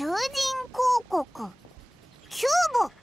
求人広告。キューブ。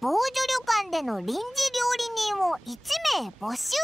防除旅館での臨時料理人を1名募集。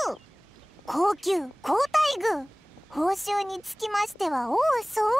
高級高待遇。報酬につきましては王相談。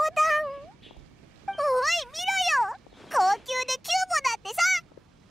おい見ろよ。高級でキューボだってさ。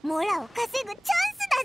モラを稼ぐチャンスだ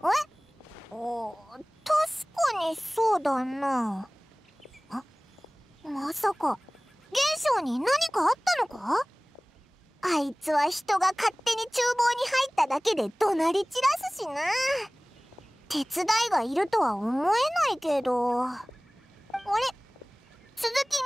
ぞ。え？お確かにそうだな。あまさか。現象に何かあったのか？あいつは人が勝手に厨房に入っただけで怒鳴り散らすしな。手伝いがいるとは思えないけど。あれ？続きに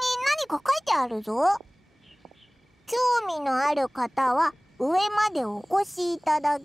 何か書いてあるぞ。興味のある方は上までお越しいただき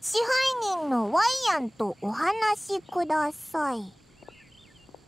支配人のワイヤンとお話しください。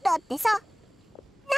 だってさ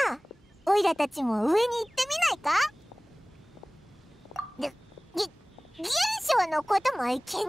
なあオイラたちも上に行ってみないか？現象のことも気に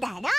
なるだ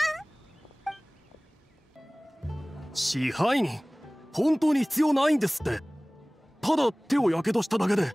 ろ？支配人本当に必要ないんですって。ただ手をやけどしただけで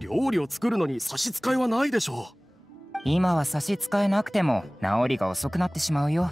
料理を作るのに差し支えはないでしょう。今は差し支えなくても治りが遅くなってしまうよ。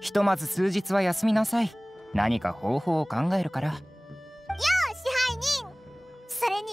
ひとまず数日は休みなさい。何か方法を考えるから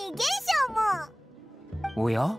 に現象も。おや？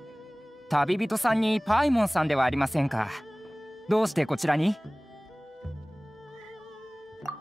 旅人さんにパイモンさんではありませんか？どうしてこちらに？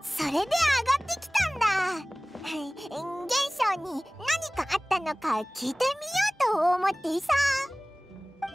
それで上がってきたんだ。現象に何かあったのか聞いてみようと思ってさ。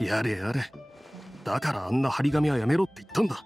やれやれ。だからあんな張り紙はやめろって言ったんだ。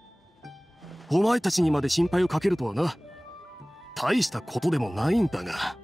お前たちにまで心配をかけるとはな。大したことでもないんだが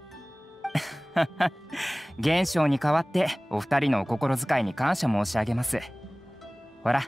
現象に代わってお二人のお心遣いに感謝申し上げます。ほら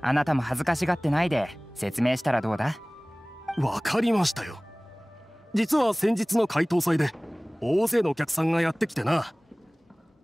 あなたも恥ずかしがってないで説明したらどうだ？わかりましたよ。実は先日の解凍祭で大勢のお客さんがやってきてな。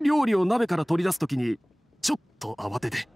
料理を鍋から取り出す時にちょっと慌てて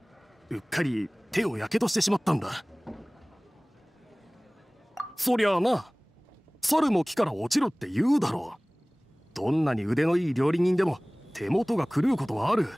うっかり手をやけどしてしまったんだ。そりゃあな猿も木から落ちるって言うだろう。どんなに腕のいい料理人でも手元が狂うことはある。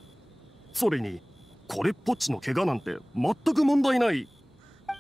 それにこれっぽっちの怪我なんて全く問題ない。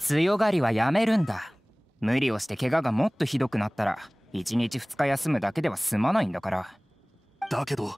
強がりはやめるんだ。無理をして怪我がもっとひどくなったら1日2日休むだけでは済まないんだから。だけど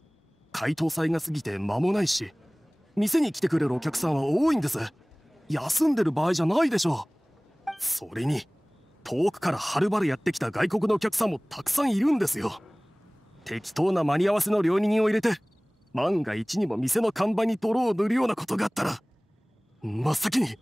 解凍祭が過ぎて間もないし店に来てくれるお客さんは多いんです。休んでる場合じゃないでしょそれに遠くからはるばるやってきた外国のお客さんもたくさんいるんですよ適当な間に合わせの料理人を入れて万が一にも店の看板に泥を塗るようなことがあったら真っ先に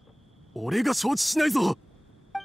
俺が承知しないぞ。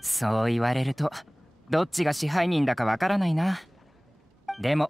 そう言われるとどっちが支配人だかわからないな。でも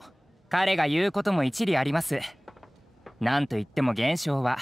彼が言うことも一理あります。なんといっても現象は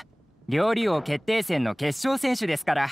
料理王決定戦の決勝選手ですから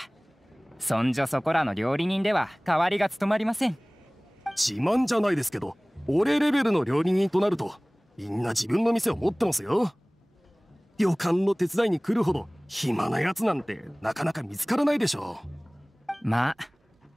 そんじょそこらの料理人では代わりが務まりません。自慢じゃないですけど俺レベルの料理人となるとみんな自分の店を持ってますよ。旅館の手伝いに来るほど暇なやつなんてなかなか見つからないでしょう。まあ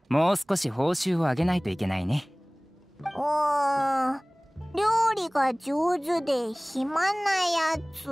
もう少し報酬を上げないといけないね。うん料理が上手で暇なやつ。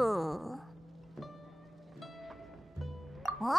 あ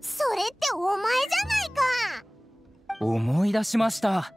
それってお前じゃないか。思い出しました。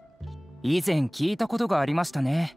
以前聞いたことがありましたね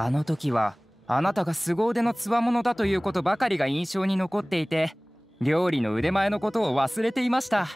あの時はあなたが凄腕の強者だということばかりが印象に残っていて料理の腕前のことを忘れていました。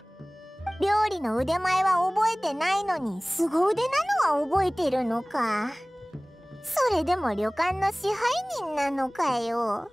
料理の腕前は覚えてないのに凄腕なのは覚えてるのか。それでも旅館の支配人なのかよ。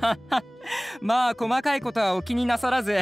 まあ細かいことはお気になさらず。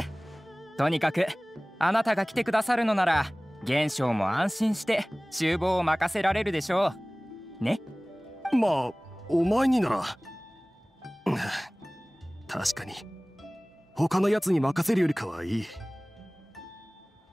とにかくあなたが来てくださるのなら現象も安心して厨房を任せられるでしょう。ね？まあお前になら。確かに。他のやつに任せるよりかはいい。じ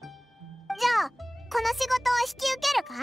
ゃあこの仕事を引き受けるか？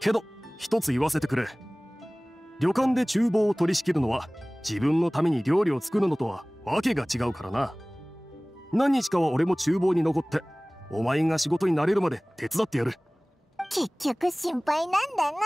けど一つ言わせてくれ。旅館で厨房を取り仕切るのは自分のために料理を作るのとはわけが違うからな。何日かは俺も厨房に残ってお前が仕事になれるまで手伝ってやる結局心配なんだな。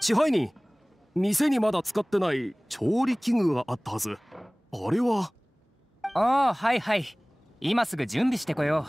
支配人店にまだ使ってない調理器具があったはず。あれは？ああはいはい。今すぐ準備してこよ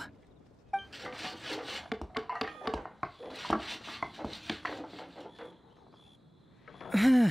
う。ふう。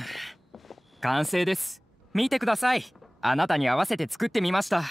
完成です。見てください。あなたに合わせて作ってみました。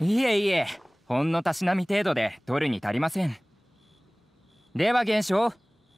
いえいえほんのたしなみ程度で取るに足りません。では現象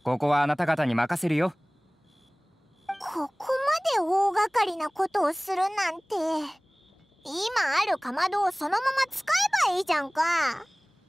ここはあなた方に任せるよ。ここまで大掛かりなことをするなんて今あるかまどをそのまま使えばいいじゃんか。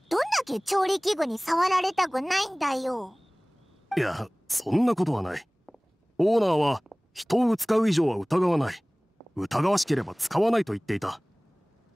どんだけ調理器具に触られたくないんだよ。いやそんなことはない。オーナーは人を使う以上は疑わない。疑わしければ使わないと言っていた。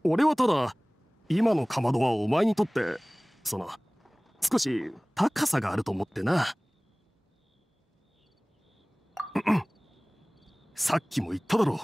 俺はただ今のかまどはお前にとってその少し高さがあると思ってな。さっきも言っただろう。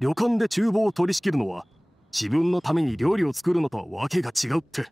旅館で厨房を取り仕切るのは自分のために料理を作るのとは訳が違うって。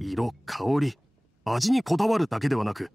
色香り味にこだわるだけではなく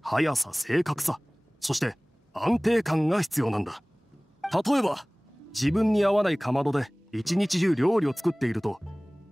速さ正確さそして安定感が必要なんだ。例えば自分に合わないかまどで一日中料理を作っていると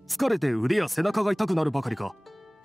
疲れて腕や背中が痛くなるばかりか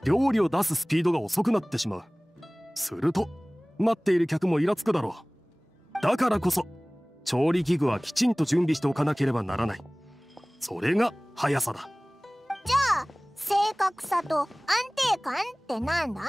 料理を出すスピードが遅くなってしまう。すると待っている客もイラつくだろう。だからこそ調理器具はきちんと準備しておかなければならない。それが速さだ。正確さと安定感ってなんだ？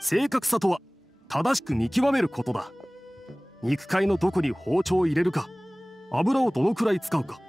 正確さとは正しく見極めることだ。肉塊のどこに包丁を入れるか油をどのくらい使うか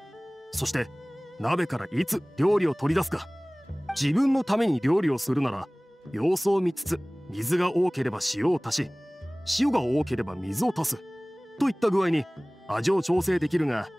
そして鍋からいつ料理を取り出すか。自分のために料理をするなら様子を見つつ水が多ければ塩を足し塩が多ければ水を足すといった具合に味を調整できるが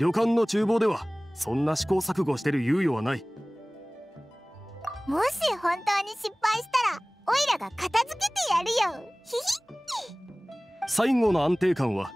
旅館の厨房ではそんな試行錯誤してる猶予はない。もし本当に失敗したらオイラが片付けてやるよ。ひひ最後の安定感は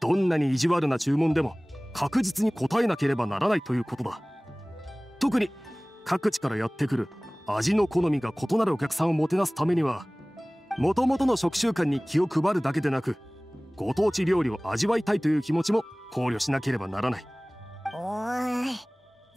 どんなに意地悪な注文でも確実に応えなければならないということだ。特に各地からやってくる味の好みが異なるお客さんをもてなすためにはもともとの食習慣に気を配るだけでなくご当地料理を味わいたいという気持ちも考慮しなければならない。おーい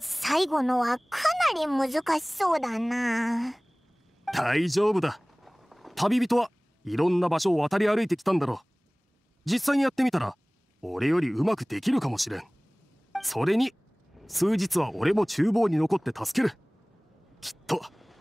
最後のはかなり難しそうだな。大丈夫だ。旅人はいろんな場所を渡り歩いてきたんだろう。実際にやってみたら俺よりうまくできるかもしれん。それに数日は俺も厨房に残って助ける。きっと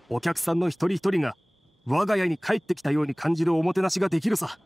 お客さんの一人一人が我が家に帰ってきたように感じるおもてなしができるさ。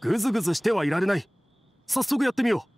ぐずぐずしてはいられない。早速やってみよう。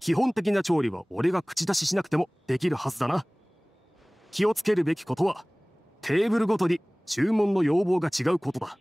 基本的な調理は俺が口出ししなくてもできるはずだな。気をつけるべきことはテーブルごとに注文の要望が違うことだ。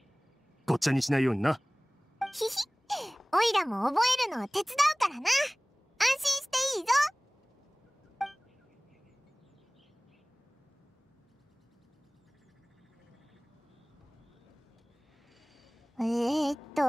ごっちゃにしないようにな。ひひオイラも覚えるのを手伝うからな。安心していいぞ。えー、っと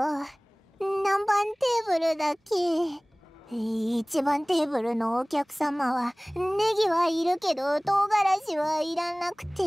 何番テーブルだっけ？一番テーブルのお客様はネギはいるけど唐辛子はいらなくて。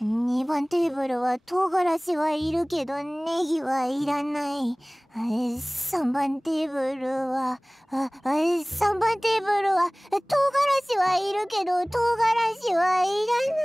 2番テーブルは唐辛子はいるけどネギはいらない。3番テーブルはあ3番テーブルは唐辛子はいるけど唐辛子はいらな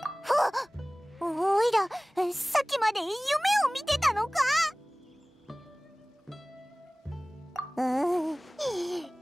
い。はっ！おいらさっきまで夢を見てたうん。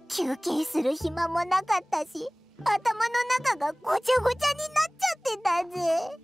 休憩する暇もなかったし頭の中がごちゃごちゃになっちゃってたぜ。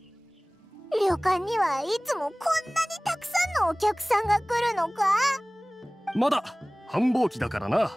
旅館にはいつもこんなにたくさんのお客さんが来るのか？まだ繁忙期だからな。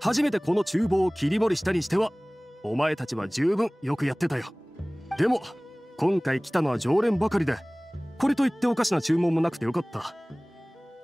初めてこの厨房を切り盛りしたにしてはお前たちは十分よくやってたよ。でも今回来たのは常連ばかりでこれといっておかしな注文もなくてよかった。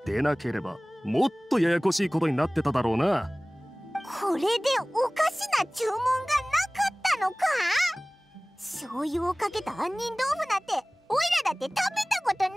でなければもっとややこしいことになってただろうな。これでおかしな注文がなかったのか？醤油をかけた杏仁豆腐なんてオイラだって食べたことな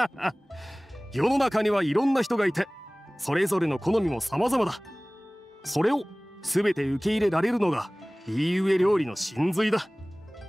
いぞ。世の中にはいろんな人がいてそれぞれの好みも様々だ。それを全て受け入れられるのがリーウェ料理の真髄だ。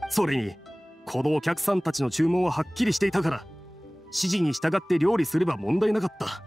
それにこのお客さんたちの注文ははっきりしていたから指示に従って料理すれば問題なかった。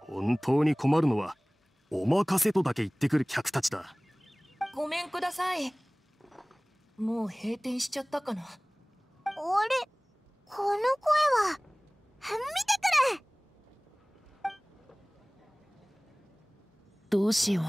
本当に困るのはお任せとだけ言ってくる客たちだ。ごめんください。もう閉店しちゃったかな。あれこの声は見てくる。どうしよう。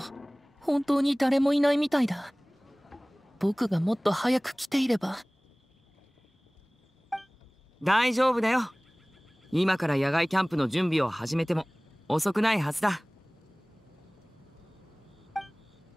本当に誰もいないみたいだ。僕がもっと早く来ていれば。大丈夫だよ今から野外キャンプの準備を始めても遅くないはずだ。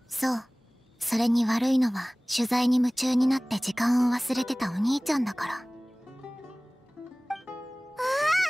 そう。それに悪いのは取材に夢中になって時間を忘れてたお兄ちゃんだから。ああ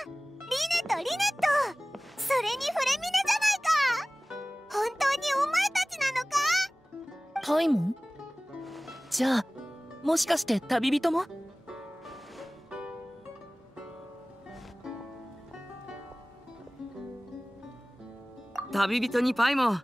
リネとリネット。それにフレミネじゃないか。本当にお前たちなのか？パイモン？じゃあもしかして旅人も？旅人にパイも。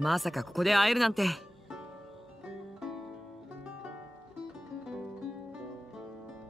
まさかここで会えるなんて。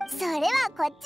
それはこっちのセリ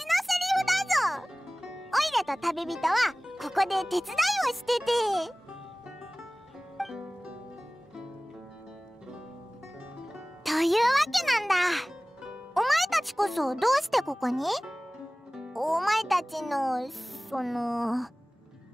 フだぞ。オイラと旅人はここで手伝いをしてて。というわけなんだ。お前たちこそどうしてここに？お前たちのその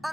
また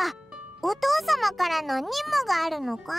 何かお父様からの任務があるのか？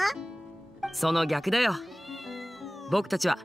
その逆だよ。僕たちは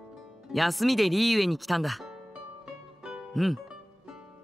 休みでリーウェに来たんだ。うん。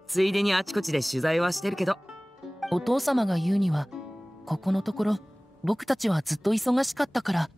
ついでにあちこちで取材はしてるけど。お父様が言うにはここのところ僕たちはずっと忙しかったから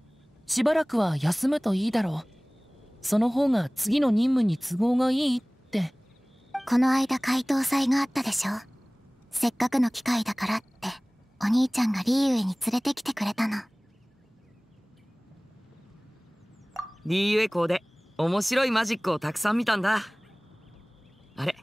しばらくは休むといいだろう。その方が次の任務に都合がいいって。この間回答祭があったでしょ？せっかくの機会だからってお兄ちゃんがリーウェに連れてきてくれたの。リーウェ校で面白いマジックをたくさん見たんだ。あれ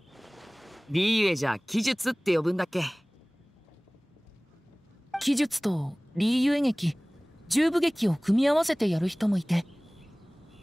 リーウェじゃ奇術って呼ぶんだっけ？奇術とリーユエ劇十部劇を組み合わせてやる人もいて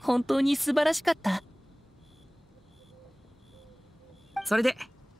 本当に素晴らしかった。それで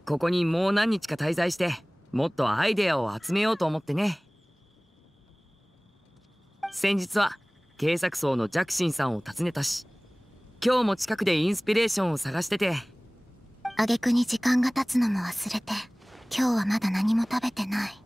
ここにもう何日か滞在してもっとアイデアを集めようと思ってね。先日は警察層のジャクシンさんを訪ねたし今日も近くでインスピレーションを探してて。挙句に時間が経つのも忘れて今日はまだ何も食べてない。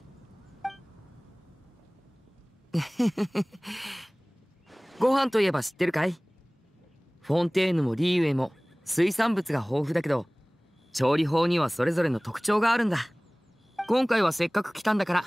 ご飯といえば知ってるかい？フォンテーヌもリーウェイも水産物が豊富だけど調理法にはそれぞれの特徴があるんだ今回はせっかく来たんだから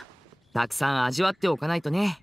たくさん味わっておかないとね。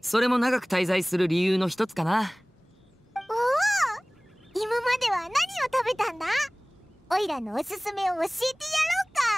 それも長く滞在する理由の一つかな。おお今までは何を食べたんだ？オイラのおすすめを教えてやろ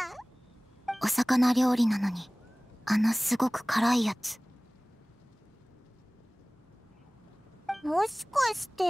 うか。お魚料理なのにあのすごく辛いやつ。もしかして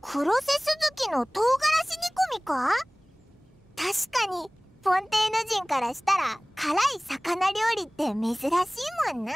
黒瀬鈴木の唐辛子煮込みか？確かにフォンテーヌ人からしたら辛い魚料理って珍しいもんな。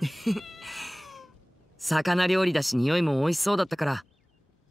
魚料理だし匂いも美味しそうだったから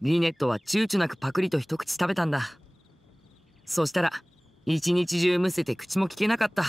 リネットは躊躇なくパクリと一口食べたんだ。そしたら一日中むせて口も聞けなかった。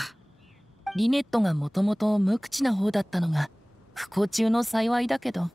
リネットがもともと無口な方だったのが不幸中の幸いだけど。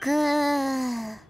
ぐー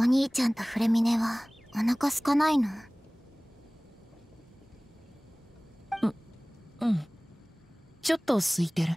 お兄ちゃんとフレミネはお腹空かないの？うん。ちょっと空いてる。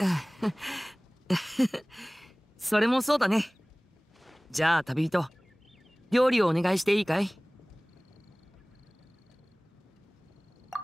それもそうだね。じゃあ旅人料理をお願いしていいかい？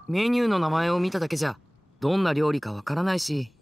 メニューの名前を見ただけじゃどんな料理かわからないし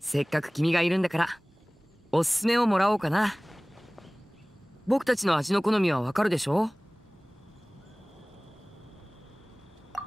せっかく君がいるんだからおすすめをもらおうかな僕たちの味の好みはわかるでしょ？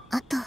あと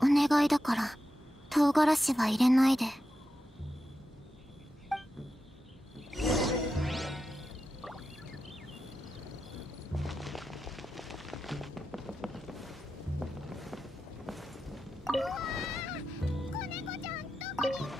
お願いだから唐辛子は入れないで。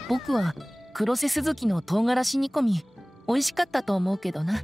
僕は黒瀬鈴木の唐辛子煮込み美味しかったと思うけどな。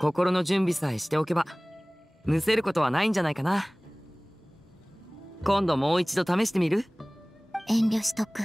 心の準備さえしておけばむせることはないんじゃないかな。今度もう一度試してみる？遠慮しとく。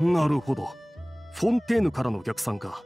なるほど。フォンテーヌからのお客さんか。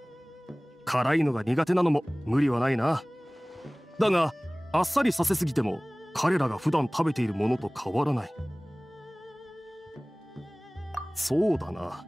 辛いのが苦手なのも無理はないな。だがあっさりさせすぎても彼らが普段食べているものと変わらない。そうだな。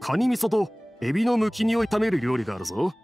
カニ味噌とエビのむき身を炒める料理があるぞ。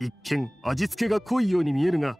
一見味付けが濃いように見えるが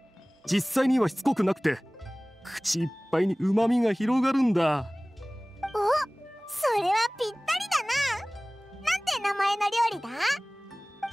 実際にはしつこくなくて口いっぱいにうまみが広がるんだ。それはぴったりだな。なんて名前の料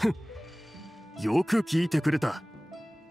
理だ？よく聞いてくれた。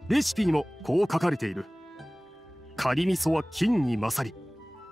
レシピにもこう書かれているカニ味噌は金に勝り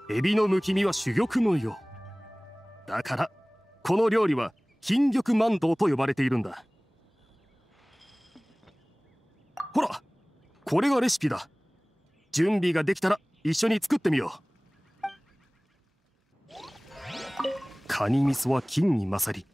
エビのむき身は珠玉のよう。だからこの料理は金玉万堂と呼ばれているんだ。ほらこれがレシピだ。準備ができたら一緒に作ってみよう。カニ味噌は金に勝り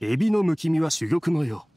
エビのむき身は珠玉のよう。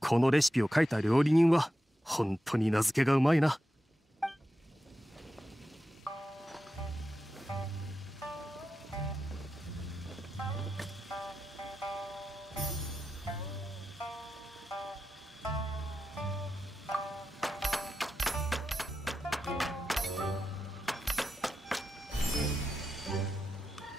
このレシピを書いた料理人は本当に名付けがうまいな。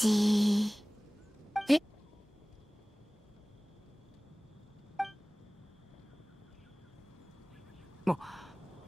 じえ？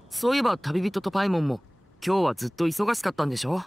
そういえば旅人とパイモンも今日はずっと忙しかったんでしょ？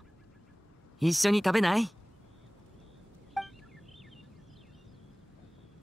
一緒に食べない？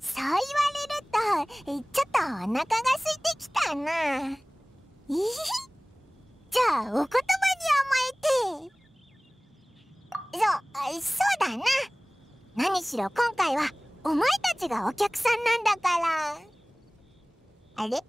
そう言われるとえちょっとお腹が空いてきたな。いひじゃあお言葉に甘えて。そう、そうだな。何しろ今回はお前たちがお客さんなんだから。あれ？どう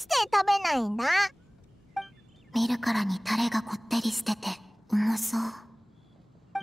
して食べないんだ？見るからにタレがこってりしててうまそう。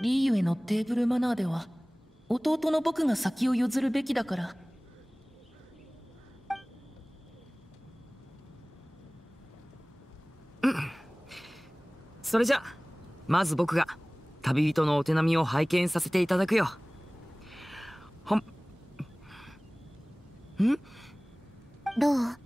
リーユへのテーブルマナーでは弟の僕が先を譲るべきだからそれじゃまず僕が旅人のお手並みを拝見させていただくよ。ほんどう？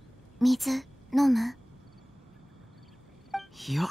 水？飲む？いや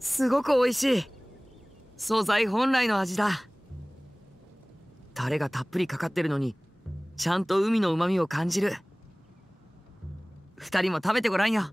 すごく美味しい。素材本来の味だ。タレがたっぷりかかってるのにちゃんと海の旨味を感じる。二人も食べてごらんよ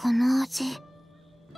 この味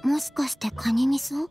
もしかしてカニ味噌？大正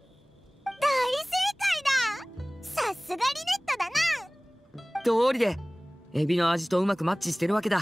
解だ。さすがリネットだな。通りでエビの味とうまくマッチしてるわけだ。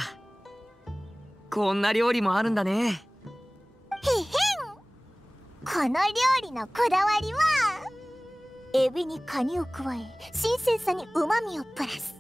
こんな料理もあるんだね。へへん。この料理のこだわりはエビにカニを加え新鮮さにうまみをプラス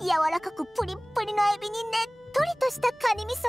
柔らかくプリップリのエビにねっとりとしたカニ味噌が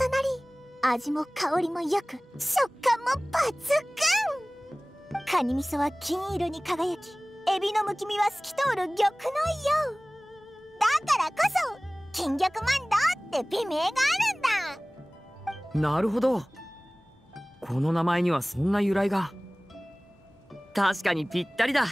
重なり味も香りもよく食感も抜群。カニ味噌は金色に輝きエビのむき身は透き通る玉のよう。だからこそ金玉マンドって美名があるんだ。なるほど。この名前にはそんな由来が。確かにぴったりだ。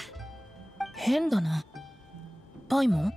変だな。パイモン？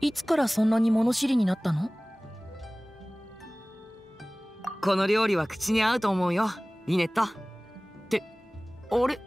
いつからそんなに物知りになったの？この料理は口に合うと思うよ。リネット。ってあれ？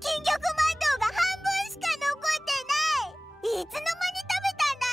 金玉マンドが半分しか残ってない。いつの間に食べたんだ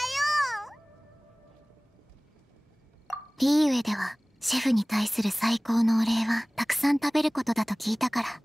よ。リーウェではシェフに対する最高のお礼はたくさん食べることだと聞いたから。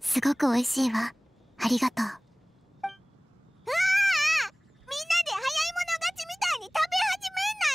すごく美味しいわ。ありがとううわあみんなで早い者勝ちみたいに食べ始めんな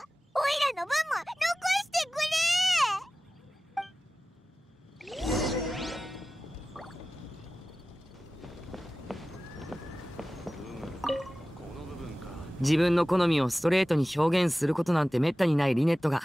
よおいらの分も残してくれ自分の好みをストレートに表現することなんてめったにないリネットが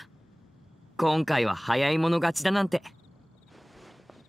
今回は早い者勝ちだなんて。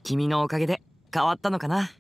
君のおかげで変わったのかな。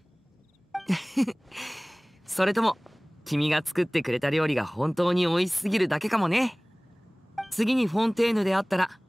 それとも君が作ってくれた料理が本当に美味しすぎるだけかもね。次にフォンテーヌであったら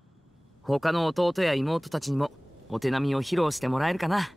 他の弟や妹たちにもお手並みを披露してもらえるかな。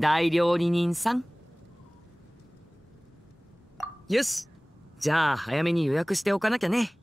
大料理人さん。よし。じゃあ早めに予約しておかなきゃね。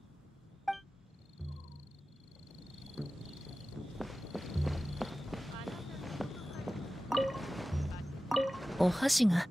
お箸が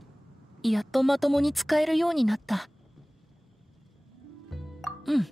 やっとまともに使えるようになった。うん。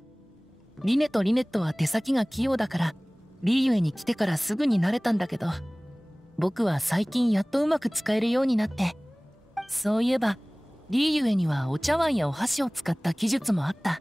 リネとリネットは手先が器用だからリーユエに来てからすぐに慣れたんだけど僕は最近やっとうまく使えるようになって。そういえばリーユエにはお茶碗やお箸を使った技術もあった。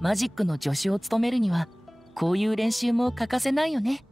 マジックの助手を務めるにはこういう練習も欠かせないよね。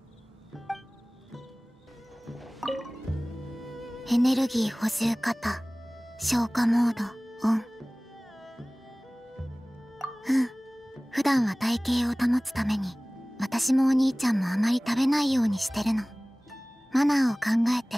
エネルギー補充型消化モードオン。うん。普段は体型を保つために私もお兄ちゃんもあまり食べないようにしてるの。マナーを考えて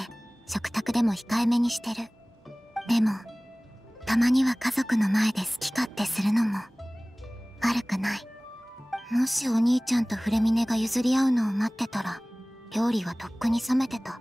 食卓でも控えめにしてる。でもたまには家族の前で好き勝手するのも悪くない。もしお兄ちゃんとフレミネが譲り合うのを待ってたら料理はとっくに冷めてた。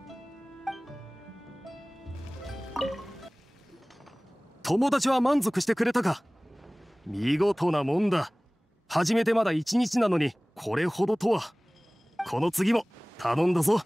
友達は満足してくれたか。見事なもんだ。始めてまだ1日なのにこれほどとは。この次も頼んだぞ。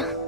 お